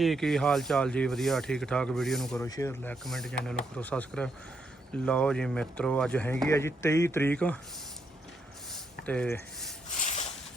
ਜੀ, ਕੀ ਹਾਲ ਚਾਲ ਜੀ? ਵਧੀਆ, ਠੀਕ ਠਾਕ। ਵੀਡੀਓ ਨੂੰ ਕਰੋ ਸ਼ੇਅਰ ਲਾਈਕ ਕਮੈਂਟ ਚੈਨਲ ਨੂੰ ਕਰੋ ਸਬਸਕ੍ਰਾਈਬ ਲਓ ਜੀ ਮਿੱਤਰੋ, ਅੱਜ ਹੈਗੀ ਹੈ ਜੀ 23 ਤਰੀਕ। ਤੇ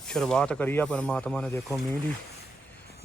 ਸ਼ੁਰੂਆਤ ਕਰੀ ਆ ਪਰਮਾਤਮਾ ਨੇ, ਦੇਖੋ ਮੀਂਹ ਦੀ।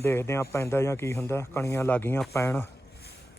ਦੇਖਦੇ ਆ ਪੈਂਦਾ ਜਾਂ ਕੀ ਹੁੰਦਾ, ਕਣੀਆਂ ਲੱਗੀਆਂ ਪੈਣ।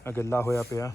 ਆਹ ਗਿੱਲਾ ਹੋਇਆ ਪਿਆ।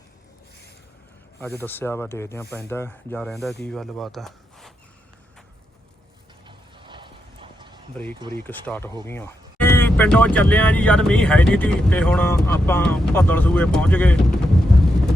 ਅੱਜ ਦੱਸਿਆ ਵਾ, ਦੇਖਦੇ ਆ ਪੈਂਦਾ ਜਾਂ ਰਹਿੰਦਾ, ਕੀ ਗੱਲਬਾਤ ਆ। ਬਰੀਕ ਬਰੀਕ ਸਟਾਰਟ ਹੋ ਗਈਆਂ। ਪਿੰਡੋਂ ਚੱਲਿਆ ਜੀ ਜਦ ਮੀਂਹ ਹੈ ਨਹੀਂ ਤੀ ਤੇ ਹੁਣ ਆਪਾਂ ਭੱਦਲ ਸੂਏ ਪਹੁੰਚ ਗਏ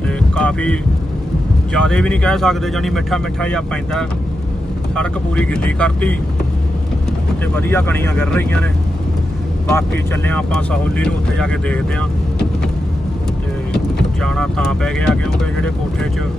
ਤੇ ਕਾਫੀ ਜ਼ਿਆਦੇ ਵੀ ਨਹੀਂ ਕਹਿ ਸਕਦੇ ਜਾਨੀ ਮਿੱਠਾ ਮਿੱਠਾ ਜਿਹਾ ਪੈਂਦਾ। ਸੜਕ ਪੂਰੀ ਗਿੱਲੀ ਕਰਤੀ ਤੇ ਵਧੀਆ ਕਣੀਆਂ ਗਿਰ ਰਹੀਆਂ ਨੇ। ਬਾਕੀ ਚੱਲੇ ਆਪਾਂ ਸਹੌਲੀ ਨੂੰ ਉੱਥੇ ਜਾ ਕੇ ਦੇਖਦੇ ਆ ਤੇ ਜਾਣਾ ਤਾਂ ਪੈ ਗਿਆ ਕਿਉਂਕਿ ਜਿਹੜੇ ਕੋਠੇ 'ਚ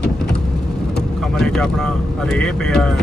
ਕਮਰੇ 'ਚ ਆਪਣਾ ਰੇਹ ਪਿਆ,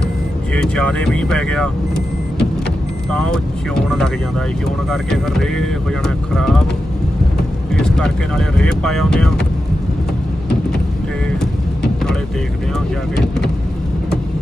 ਜੇ ਜ਼ਿਆਦੇ ਮੀਂਹ ਪੈ ਗਿਆ ਲੱਗ ਜਾਂਦਾ ਹੈ। ਚੋਣ ਕਰਕੇ ਫਿਰ ਰੇਹ ਹੋ ਜਾਣਾ ਖਰਾਬ, ਇਸ ਕਰਕੇ ਨਾਲੇ ਰੇਹ ਪਾਏ ਆਉਂਦੇ ਆ। ਤੇ ਨਾਲੇ ਦੇਖਦੇ ਆ ਜਾ ਕੇ।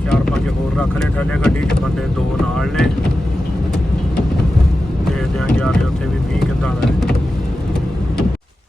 ਚਾਰ ਪੰਜ ਹੋਰ ਰੱਖ ਲਏ ਥੱਲੇ ਗੱਡੀ 'ਚ, ਬੰਦੇ ਦੋ ਨਾਲ ਨੇ। ਦੇਖਦੇ ਆ ਜਾ ਕੇ ਉੱਥੇ ਵੀ ਮੀਂਹ ਕਿੱਦਾਂ ਦਾ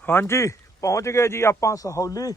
ਹਾਂਜੀ, ਪਹੁੰਚ ਗਏ ਜੀ ਆਪਾਂ ਸਹੌਲੀ।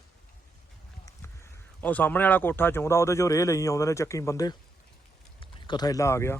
ਉਹ ਸਾਹਮਣੇ ਵਾਲਾ ਕੋਠਾ ਚੋਂਦਾ, ਉਹਦੇ ਚੋਂ ਰੇਹ ਲਈ ਆਉਂਦੇ ਨੇ ਚੱਕੀ ਬੰਦੇ। ਇੱਕ ਆ ਗਿਆ।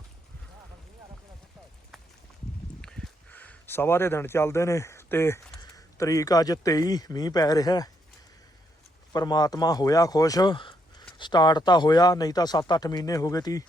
ਸਵਾ ਦੇ ਦਿਨ ਚੱਲਦੇ ਨੇ ਤੇ ਤਰੀਕ ਅੱਜ 23 ਮੀਂਹ ਪੈ ਰਿਹਾ ਪਰਮਾਤਮਾ ਹੋਇਆ ਖੁਸ਼ ਸਟਾਰਟ ਤਾਂ ਹੋਇਆ, ਨਹੀਂ ਤਾਂ 7-8 ਮਹੀਨੇ ਹੋ ਗਏ ਤੀ,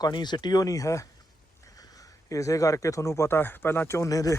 ਕਣੀ ਸਿੱਟੀਓ ਨਹੀਂ ਹੈ। ਇਸੇ ਕਰਕੇ ਤੁਹਾਨੂੰ ਪਤਾ ਪਹਿਲਾਂ ਝੋਨੇ ਦੇ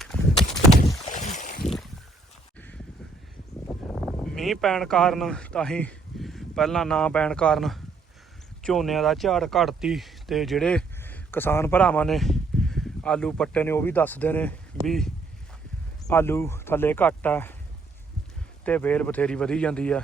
ਮੀਂਹ ਪੈਣ ਕਾਰਨ ਤਾਂ ਹੀ ਪਹਿਲਾਂ ਨਾ ਪੈਣ ਕਾਰਨ ਝੋਨਿਆਂ ਦਾ ਝਾੜ ਘਟਤੀ ਤੇ ਜਿਹੜੇ ਕਿਸਾਨ ਭਰਾਵਾਂ ਨੇ ਆਲੂ ਪੱਟੇ ਨੇ ਉਹ ਵੀ ਦੱਸਦੇ ਨੇ। ਵੀ ਆਲੂ ਥੱਲੇ ਘੱਟ ਆ ਤੇ ਵੇਲ ਬਥੇਰੀ ਵਧੀ ਜਾਂਦੀ ਆ।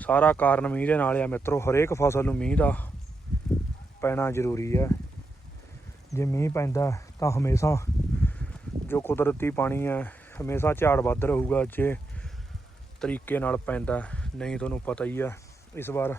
ਸਾਰਾ ਕਾਰਨ ਮੀਂਹ ਦੇ ਨਾਲ ਆ ਮਿੱਤਰੋ, ਹਰੇਕ ਫਸਲ ਨੂੰ ਮੀਂਹ ਦਾ ਪੈਣਾ ਜ਼ਰੂਰੀ ਹੈ ਜੇ ਮੀਂਹ ਪੈਂਦਾ ਤਾਂ ਹਮੇਸ਼ਾ ਜੋ ਕੁਦਰਤੀ ਪਾਣੀ ਹੈ ਹਮੇਸ਼ਾ ਝਾੜ ਵੱਧ ਰਹੂਗਾ ਜੇ ਤਰੀਕੇ ਨਾਲ ਪੈਂਦਾ। ਨਹੀਂ ਤੁਹਾਨੂੰ ਪਤਾ ਹੀ ਆ, ਇਸ ਵਾਰ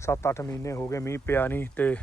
7-8 ਮਹੀਨੇ ਹੋ ਗਏ ਮੀਂਹ ਪਿਆ ਨਹੀਂ ਤੇ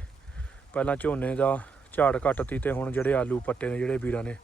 ਪਹਿਲਾਂ ਝੋਨੇ ਦਾ ਝਾੜ ਘੱਟ ਤੀ ਤੇ ਹੁਣ ਜਿਹੜੇ ਆਲੂ ਪੱਟੇ ਨੇ, ਜਿਹੜੇ ਵੀਰਾਂ ਨੇ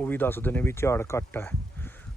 ਉਹ ਵੀ ਦੱਸਦੇ ਨੇ ਵੀ ਝਾੜ ਘੱਟ ਹੈ।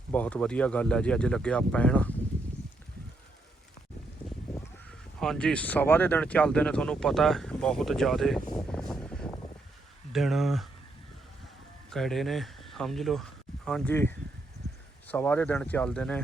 ਬਹੁਤ ਵਧੀਆ ਗੱਲ ਹੈ ਜੀ, ਅੱਜ ਲੱਗਿਆ ਪੈਣ। ਹਾਂਜੀ, ਸਵਾ ਦੇ ਦਿਨ ਚੱਲਦੇ ਨੇ, ਤੁਹਾਨੂੰ ਪਤਾ ਹੈ, ਬਹੁਤ ਜ਼ਿਆਦੇ ਦਿਨ ਕਿਹੜੇ ਨੇ, ਸਮਝ ਲਓ। ਹਾਂਜੀ, ਸਵਾ ਦੇ ਦਿਨ ਚੱਲਦੇ ਨੇ,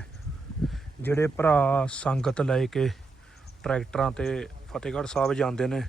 ਜਿਹੜੇ ਭਰਾ ਸੰਗਤ ਲੈ ਕੇ ਟਰੈਕਟਰਾਂ ਤੇ ਫਤਿਹਗੜ੍ਹ ਸਾਹਿਬ ਜਾਂਦੇ ਨੇ,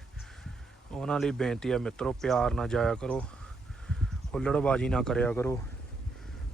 ਉਹਨਾਂ ਲਈ ਬੇਨਤੀ ਹੈ, ਮਿੱਤਰੋ, ਪਿਆਰ ਨਾਲ ਜਾਇਆ ਕਰੋ। ਹੁੱਲੜਬਾਜੀ ਨਾ ਕਰਿਆ ਕਰੋ।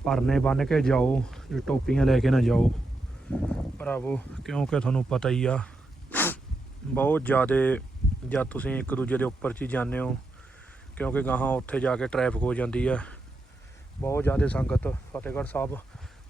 ਪਰਨੇ ਬੰਨ ਕੇ ਜਾਓ, ਇਹ ਟੋਪੀਆਂ ਲੈ ਕੇ ਨਾ ਜਾਓ। ਭਰਾਵੋ, ਕਿਉਂਕਿ ਤੁਹਾਨੂੰ ਪਤਾ ਹੀ ਆ, ਬਹੁਤ ਜ਼ਿਆਦਾ ਜਦ ਤੁਸੀਂ ਇੱਕ ਦੂਜੇ ਦੇ ਉੱਪਰ 'ਚ ਹੀ ਜਾਂਦੇ ਹੋ, ਕਿਉਂਕਿ ਗਾਹਾਂ ਉੱਥੇ ਜਾ ਕੇ ਟ੍ਰੈਫਿਕ ਹੋ ਜਾਂਦੀ ਹੈ ਬਹੁਤ ਜ਼ਿਆਦਾ ਸੰਗਤ ਫਤਿਹਗੜ੍ਹ ਸਾਹਿਬ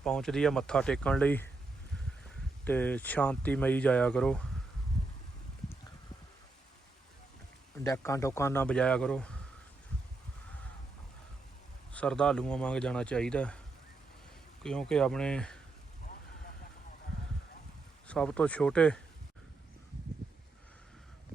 ਪਹੁੰਚਦੀ ਹੈ ਮੱਥਾ ਟੇਕਣ ਲਈ ਤੇ ਸ਼ਾਂਤੀਮਈ ਜਾਇਆ ਕਰੋ। ਡੈਕਾਂ ਟੋਕਾਂ ਨਾ ਬਜਾਇਆ ਕਰੋ। ਸਰਦਾਲੂਆਂ ਵਾਂਗ ਜਾਣਾ ਚਾਹੀਦਾ ਕਿਉਂਕਿ ਆਪਣੇ ਸਭ ਤੋਂ ਛੋਟੇ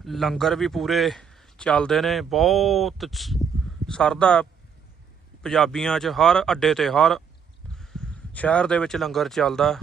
ਲੰਗਰ ਵੀ ਪੂਰੇ ਚੱਲਦੇ ਨੇ, ਬਹੁਤ ਚ- ਸਰਦਾ ਪੰਜਾਬੀਆਂ 'ਚ, ਹਰ ਅੱਡੇ ਤੇ, ਹਰ ਸ਼ਹਿਰ ਦੇ ਵਿੱਚ ਲੰਗਰ ਚੱਲਦਾ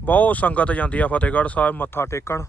ਬਹੁਤ ਸੰਗਤ ਜਾਂਦੀ ਆ ਫਤਿਹਗੜ੍ਹ ਸਾਹਿਬ, ਮੱਥਾ ਟੇਕਣ।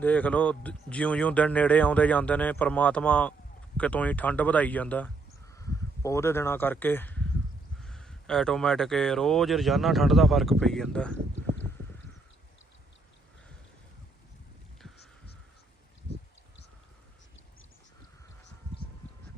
ਦੇਖ ਲਓ ਜਿਉਂ-ਜਿਉਂ ਦਿਨ ਨੇੜੇ ਆਉਂਦੇ ਜਾਂਦੇ ਨੇ, ਪ੍ਰਮਾਤਮਾ ਕਿਤੋਂ ਹੀ ਠੰਡ ਵਧਾਈ ਜਾਂਦਾ। ਉਹਦੇ ਦਿਨਾਂ ਕਰਕੇ ਆਟੋਮੈਟਿਕ ਰੋਜ਼ ਰੋਜ਼ਾਨਾ ਠੰਡ ਦਾ ਫ਼ਰਕ ਪਈ ਜਾਂਦਾ।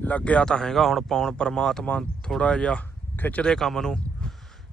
ਲੱਗਿਆ ਤਾਂ ਹੈਗਾ ਹੁਣ ਪਾਉਣ, ਪਰਮਾਤਮਾ ਥੋੜਾ ਜਿਹਾ ਖਿੱਚਦੇ ਕੰਮ ਨੂੰ,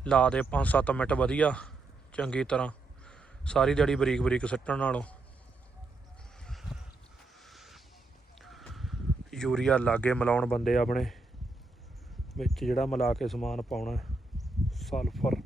ਲਾ ਦੇ 5-7 ਮਿੰਟ ਵਧੀਆ, ਚੰਗੀ ਤਰ੍ਹਾਂ। ਸਾਰੀ ਦਿਹਾੜੀ ਬਰੀਕ ਬਰੀਕ ਸੱਟਣ ਨਾਲੋਂ। ਯੂਰੀਆ ਲਾਗੇ ਮਿਲਾਉਣ ਬੰਦੇ ਆਪਣੇ। ਵਿੱਚ ਜਿਹੜਾ ਮਿਲਾ ਕੇ ਸਮਾਨ ਪਾਉਣਾ ਸਲਫਰ।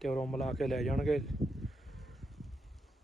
ਤੇ ਉਹ ਮਿਲਾ ਕੇ ਲੈ ਜਾਣਗੇ।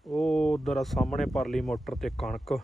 ਉਹ ਉਧਰ ਸਾਹਮਣੇ ਪਰਲੀ ਮੋਟਰ ਤੇ ਕਣਕ।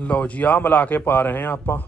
ਲਓ ਜੀ, ਆਹ ਮਿਲਾ ਕੇ ਪਾ ਰਹੇ ਆ ਆਪਾਂ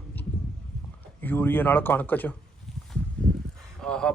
ਯੂਰੀਆ ਨਾਲ ਕਣਕ ਚ। ਆਹ ਆ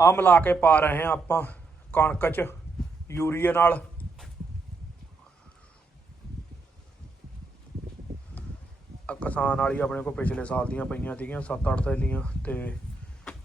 ਮਿਲਾ ਕੇ ਪਾ ਰਹੇ ਹਾਂ ਆਪਾਂ ਕਣਕ ਚ, ਯੂਰੀਏ ਨਾਲ। ਕਿਸਾਨ ਵਾਲੀ ਆਪਣੇ ਕੋਲ ਪਿਛਲੇ ਸਾਲ ਦੀਆਂ ਪਈਆਂ ਸੀਗੀਆਂ 7-8 ਥੈਲੀਆਂ ਤੇ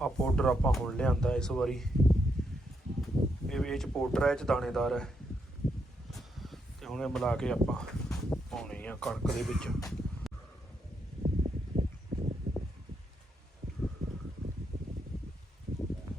ਆ ਪਾਊਡਰ ਆਪਾਂ ਹੁਣ ਲਿਆਂਦਾ ਇਸ ਵਾਰੀ। ਇਹ ਵੀ ਇਹ ਚ ਪਾਊਡਰ ਹੈ, ਇਹ ਚ ਦਾਣੇਦਾਰ ਹੈ। ਤੇ ਹੁਣ ਇਹ ਮਿਲਾ ਕੇ ਆਪਾਂ ਪਾਉਣੇ ਆ ਕਣਕ ਦੇ ਵਿੱਚ।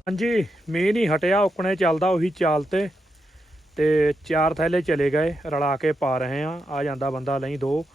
ਹਾਂਜੀ, ਮੀਂਹ ਨਹੀਂ ਹਟਿਆ, ਉਕਣੇ ਚੱਲਦਾ ਉਹੀ ਚਾਲ ਤੇ। ਤੇ ਚਾਰ ਥੈਲੇ ਚਲੇ ਗਏ, ਰਲਾ ਕੇ ਪਾ ਰਹੇ ਆ ਆ ਜਾਂਦਾ ਬੰਦਾ ਲਈ ਦੋ।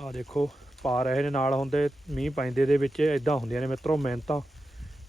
ਆ ਦੇਖੋ, ਪਾ ਰਹੇ ਨੇ ਨਾਲ ਹੁੰਦੇ, ਮੀਂਹ ਪੈਂਦੇ ਦੇ ਵਿੱਚ ਇਦਾਂ ਹੁੰਦੀਆਂ ਨੇ ਮਿੱਤਰੋ, ਮਿਹਨਤਾਂ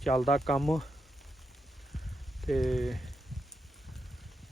ਚੱਲਦਾ ਕੰਮ। ਤੇ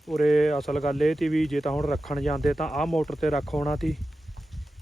ਉਰੇ ਅਸਲ ਗੱਲ ਇਹ ਤੀ ਵੀ ਜੇ ਤਾਂ ਹੁਣ ਰੱਖਣ ਜਾਂਦੇ ਤਾਂ ਆਹ ਮੋਟਰ ਤੇ ਰੱਖ ਹੋਣਾ ਤੀ।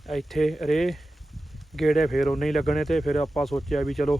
ਇੱਥੇ ਰੇ ਗੇੜੇ ਫੇਰ ਉਹਨੇ ਹੀ ਲੱਗਣੇ ਤੇ ਫਿਰ ਆਪਾਂ ਸੋਚਿਆ ਵੀ ਚਲੋ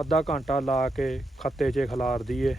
ਅੱਧਾ ਘੰਟਾ ਲਾ ਕੇ ਖੱਤੇ 'ਚ ਖਿਲਾਰ ਦਈਏ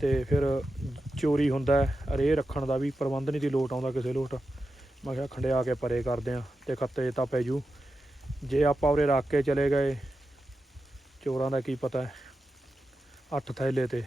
ਤੇ ਫਿਰ ਚੋਰੀ ਹੁੰਦਾ ਹੈ। ਰੇ ਰੱਖਣ ਦਾ ਵੀ ਪ੍ਰਬੰਧ ਨਹੀਂ ਦੀ ਲੋਟ ਆਉਂਦਾ ਕਿਸੇ ਲੋਟ। ਮੈਂ ਕਿਹਾ ਖੰਡਿਆ ਕੇ ਪਰੇ ਕਰਦੇ ਆ ਤੇ ਖੱਤੇ 'ਚ ਤਾਂ ਪੈ ਜੂ। ਜੇ ਆਪਾਂ ਉਰੇ ਰੱਖ ਕੇ ਚਲੇ ਗਏ, ਚੋਰਾਂ ਦਾ ਕੀ ਪਤਾ ਹੈ। ਅੱਠ ਥੈਲੇ ਤੇ।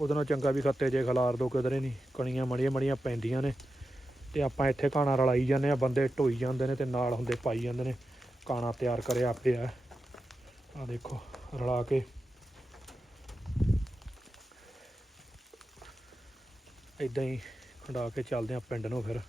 ਉਹਦੇ ਨਾਲ ਚੰਗਾ ਵੀ ਖੱਤੇ 'ਚ ਖਿਲਾਰ ਦੋ, ਕਿਧਰੇ ਨਹੀਂ। ਕਣੀਆਂ ਮੜੀਆਂ ਮੜੀਆਂ ਪੈਂਦੀਆਂ ਨੇ ਤੇ ਆਪਾਂ ਇੱਥੇ ਕਾਣਾ ਰਲਾਈ ਜਾਂਦੇ ਆ ਬੰਦੇ ਢੋਈ ਜਾਂਦੇ ਨੇ ਤੇ ਨਾਲ ਹੁੰਦੇ ਪਾਈ ਜਾਂਦੇ ਨੇ। ਕਾਣਾ ਤਿਆਰ ਕਰਿਆ ਪਿਆ ਆ ਦੇਖੋ, ਰਲਾ ਕੇ। ਇਦਾਂ ਹੀ ਖੰਡਾ ਕੇ ਚੱਲਦੇ ਆ ਪਿੰਡ ਨੂੰ ਫਿਰ।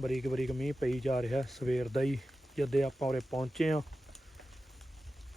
ਬਰੀਕ ਬਰੀਕ ਮੀਂਹ ਪਈ ਜਾ ਰਿਹਾ, ਸਵੇਰ ਦਾ ਹੀ ਜਦੇ ਆਪਾਂ ਉਰੇ ਪਹੁੰਚੇ ਆ।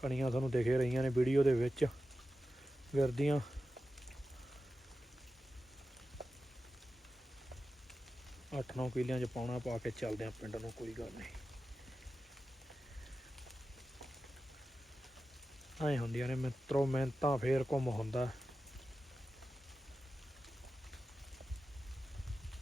ਕਣੀਆਂ ਤੁਹਾਨੂੰ ਦਿਖੇ ਰਹੀਆਂ ਨੇ ਵੀਡੀਓ ਦੇ ਵਿੱਚ, ਗਿਰਦੀਆਂ। ਅੱਠ ਨੌ ਕਿੱਲਿਆਂ 'ਚ ਪਾਉਣਾ ਪਾ ਕੇ ਚੱਲਦੇ ਆ ਪਿੰਡ ਨੂੰ, ਕੋਈ ਗੱਲ ਨਹੀਂ। ਐ ਹੁੰਦੀਆਂ ਨੇ, ਮਿੱਤਰੋ ਮਿਹਨਤਾਂ ਫੇਰ ਘੁੰਮ ਹੁੰਦਾ।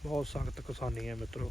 ਬਹੁਤ ਸਖਤ ਕਿਸਾਨੀ ਹੈ ਮਿੱਤਰੋ।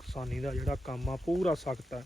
ਕਿਸਾਨੀ ਦਾ ਜਿਹੜਾ ਕੰਮ ਆ, ਪੂਰਾ ਸਖਤ ਹੈ।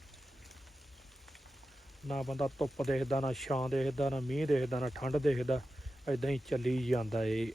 ਨਾ ਬੰਦਾ ਧੁੱਪ ਦੇਖਦਾ, ਨਾ ਛਾਂ ਦੇਖਦਾ, ਨਾ ਮੀਂਹ ਦੇਖਦਾ, ਨਾ ਠੰਡ ਦੇਖਦਾ ਐਦਾਂ ਹੀ ਚੱਲੀ ਜਾਂਦਾ ਏ।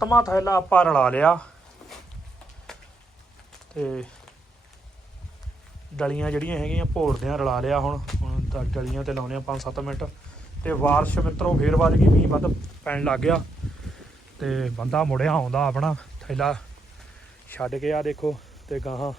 ਤਮਾ ਥੈਲਾ ਆਪਾਂ ਰਲਾ ਲਿਆ। ਤੇ ਡਲੀਆਂ ਜਿਹੜੀਆਂ ਹੈਗੀਆਂ ਭੋਰਦਿਆਂ ਰਲਾ ਲਿਆ ਹੁਣ। ਹੁਣ ਤਾਂ ਡਲੀਆਂ ਤੇ ਲਾਉਣੇ ਆ 5-7 ਮਿੰਟ। ਤੇ ਵਾਰਸ਼ ਮਿੱਤਰੋ, ਫੇਰ ਵੱਧ ਗਈ ਮੀਂਹ, ਵੱਧ ਪੈਣ ਲੱਗ ਗਿਆ। ਤੇ ਬੰਦਾ ਮੁੜਿਆ ਆਉਂਦਾ ਆਪਣਾ, ਥੈਲਾ ਛੱਡ ਕੇ ਆ ਦੇਖੋ, ਤੇ ਗਾਹਾਂ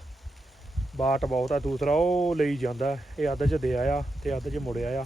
ਬਾਟ ਬਹੁਤ ਆ, ਦੂਸਰਾ ਉਹ ਲਈ ਜਾਂਦਾ। ਇਹ ਅੱਧ ਚ ਦੇ ਆਇਆ ਤੇ ਅੱਧ ਚ ਮੁੜਿਆ ਆ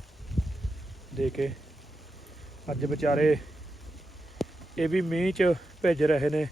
ਦੇ ਕੇ ਅੱਜ ਵਿਚਾਰੇ ਇਹ ਵੀ ਮੀਂਹ ਚ ਭਿੱਜ ਰਹੇ ਨੇ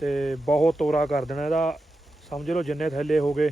ਤੇ ਬਹੁਤ ਤੋਰਾ ਕਰ ਦੇਣਾ ਇਹਦਾ। ਸਮਝ ਲਓ ਜਿੰਨੇ ਥੈਲੇ ਹੋ ਗਏ।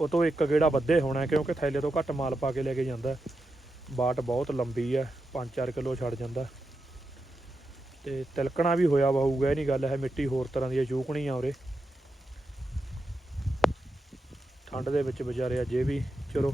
ਉਹ ਤੋਂ ਇੱਕ ਗੇੜਾ ਵੱਧੇ ਹੋਣਾ ਕਿਉਂਕਿ ਥੈਲੇ ਤੋਂ ਘੱਟ ਮਾਲ ਪਾ ਕੇ ਲੈ ਕੇ ਜਾਂਦਾ ਬਾਟ ਬਹੁਤ ਲੰਬੀ ਹੈ 5-4 ਕਿਲੋ ਛੱਡ ਜਾਂਦਾ ਤੇ ਤਿਲਕਣਾ ਵੀ ਹੋਇਆ ਹੋਊਗਾ, ਇਹ ਨਹੀਂ ਗੱਲ ਹੈ, ਮਿੱਟੀ ਹੋਰ ਤਰ੍ਹਾਂ ਦੀ ਹੈ ਚੂਕਣੀ ਆ ਉਰੇ। ਠੰਡ ਦੇ ਵਿੱਚ ਵਿਚਾਰੇ ਅਜੇ ਵੀ, ਚਲੋ,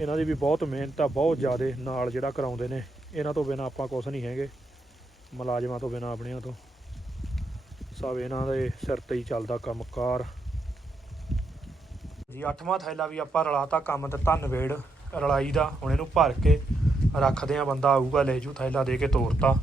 ਇਹਨਾਂ ਦੀ ਵੀ ਬਹੁਤ ਮਿਹਨਤ ਆ, ਬਹੁਤ ਜ਼ਿਆਦਾ ਨਾਲ ਜਿਹੜਾ ਕਰਾਉਂਦੇ ਨੇ। ਇਹਨਾਂ ਤੋਂ ਬਿਨਾ ਆਪਾਂ ਕੁਝ ਨਹੀਂ ਹੈਗੇ, ਮੁਲਾਜ਼ਮਾਂ ਤੋਂ ਬਿਨਾ ਆਪਣਿਆਂ ਤੋਂ। ਸਭ ਇਹਨਾਂ ਦੇ ਸਿਰ ਤੇ ਹੀ ਚੱਲਦਾ ਕੰਮਕਾਰ। ਜੀ, ਅੱਠਵਾਂ ਥੈਲਾ ਵੀ ਆਪਾਂ ਰਲਾਤਾ ਕੰਮ ਦਿੱਤਾ ਨਵੇੜ ਰਲਾਈ ਦਾ, ਹੁਣ ਇਹਨੂੰ ਭਰ ਕੇ ਰੱਖਦੇ ਆ ਬੰਦਾ ਆਊਗਾ, ਲੈ ਜੂ ਥੈਲਾ ਦੇ ਕੇ ਤੋਰਤਾ।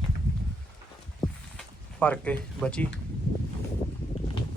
ਭਰ ਕੇ, ਬਚੀ।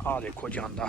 ਆ ਦੇਖੋ, ਜਾਂਦਾ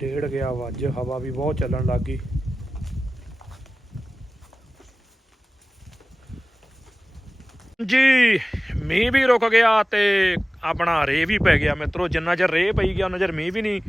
ਡੇਢ ਗਿਆ ਵੱਜ, ਹਵਾ ਵੀ ਬਹੁਤ ਚੱਲਣ ਲੱਗ ਗਈ। ਜੀ, ਮੀਂਹ ਵੀ ਰੁਕ ਗਿਆ ਤੇ ਆਪਣਾ ਰੇ ਵੀ ਪੈ ਗਿਆ ਮਿੱਤਰੋ, ਜਿੰਨਾ ਚਿਰ ਰੇ ਪਈ ਗਿਆ ਉਹਨਾਂ ਚਿਰ ਮੀਂਹ ਵੀ ਨਹੀਂ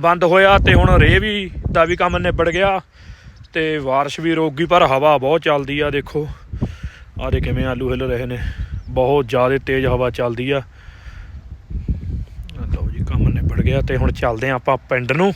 ਬੰਦ ਹੋਇਆ ਤੇ ਹੁਣ ਰੇ ਵੀ, ਦਾ ਵੀ ਕੰਮ ਨਿਬੜ ਗਿਆ ਤੇ ਬਾਰਿਸ਼ ਵੀ ਰੁਕ ਗਈ ਪਰ ਹਵਾ ਬਹੁਤ ਚੱਲਦੀ ਆ, ਦੇਖੋ। ਆ ਦੇ ਕਿਵੇਂ ਆਲੂ ਹਿੱਲ ਰਹੇ ਨੇ। ਬਹੁਤ ਜ਼ਿਆਦਾ ਤੇਜ਼ ਹਵਾ ਚੱਲਦੀ ਆ। ਲਓ ਜੀ, ਕੰਮ ਨਿਬੜ ਗਿਆ ਤੇ ਹੁਣ ਚੱਲਦੇ ਆ ਆਪਾਂ ਪਿੰਡ ਨੂੰ।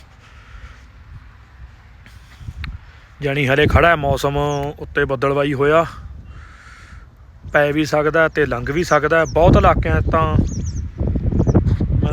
ਜਾਣੀ ਹਰੇ ਖੜਾ ਹੈ, ਮੌਸਮ ਉੱਤੇ ਬੱਦਲਵਾਈ ਹੋਇਆ। ਪੈ ਵੀ ਸਕਦਾ ਤੇ ਲੰਘ ਵੀ ਸਕਦਾ। ਬਹੁਤ ਇਲਾਕਿਆਂ ਤਾਂ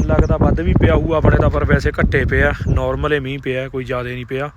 ਮੈਨੂੰ ਲੱਗਦਾ ਵੱਧ ਵੀ ਪਿਆ ਹੋਊ, ਆਪਣੇ ਤਾਂ ਪਰ ਵੈਸੇ ਘੱਟੇ ਪਿਆ ਨਾਰਮਲ ਹੀ ਮੀਂਹ ਪਿਆ, ਕੋਈ ਜ਼ਿਆਦਾ ਨਹੀਂ ਪਿਆ।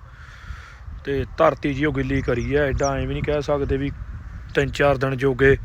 ਤੇ ਧਰਤੀ ਜੀ ਉਹ ਗਿੱਲੀ ਕਰੀ ਹੈ ਐਡਾ ਐਵੇਂ ਨਹੀਂ ਕਹਿ ਸਕਦੇ ਵੀ ਤਿੰਨ ਚਾਰ ਦਿਨ ਜੋਗੇ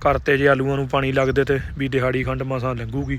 ਕਰਤੇ ਜੇ ਆਲੂਆਂ ਨੂੰ ਪਾਣੀ ਲੱਗਦੇ ਤੇ ਵੀ ਦਿਹਾੜੀ ਖੰਡ ਮਸਾਂ ਲੰਘੂਗੀ।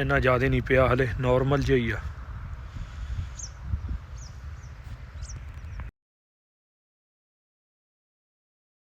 ਇੰਨਾ ਜ਼ਿਆਦਾ ਨਹੀਂ ਪਿਆ ਹਲੇ ਨਾਰਮਲ ਜਿਹਾ ਹੀ ਆ।